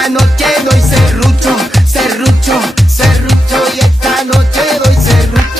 esta noche doy serrucho, serrucho, serrucho y esta noche doy serrucho.